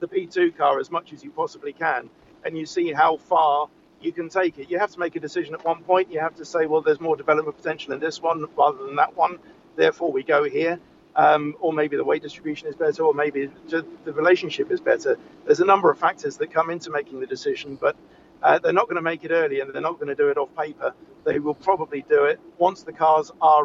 The P2 car as much as you possibly can, and you see how far you can take it. You have to make a decision at one point. You have to say, well, there's more development potential in this one rather than that one. Therefore, we go here. Um, or maybe the weight distribution is better, or maybe the relationship is better. There's a number of factors that come into making the decision, but uh, they're not going to make it early and they're not going to do it off paper. They will probably do it once the cars are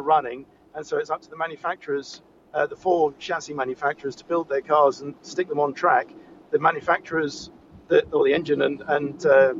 running. And so it's up to the manufacturers, uh, the four chassis manufacturers, to build their cars and stick them on track. The manufacturers, the, or the engine and, and uh,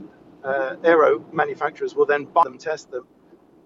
uh aero manufacturers will then buy them, test them,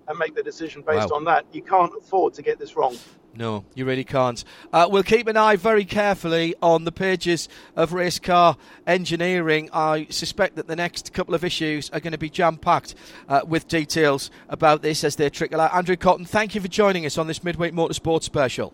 and make the decision based wow. on that. You can't afford to get this wrong. No, you really can't. Uh, we'll keep an eye very carefully on the pages of Racecar Engineering. I suspect that the next couple of issues are going to be jam packed uh, with details about this as they trickle out. Andrew Cotton, thank you for joining us on this Midweek Motorsport special.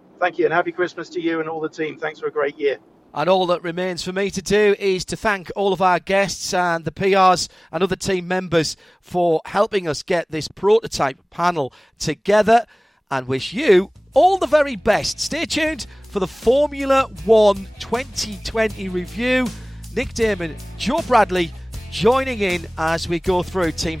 Thank you, and happy Christmas to you and all the team. Thanks for a great year. And all that remains for me to do is to thank all of our guests and the PRs and other team members for helping us get this prototype panel together and wish you all the very best. Stay tuned for the Formula One 2020 review. Nick Damon, Joe Bradley joining in as we go through team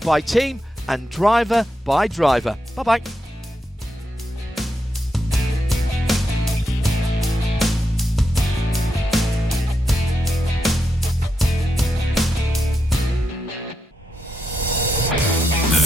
by team and driver by driver. Bye bye.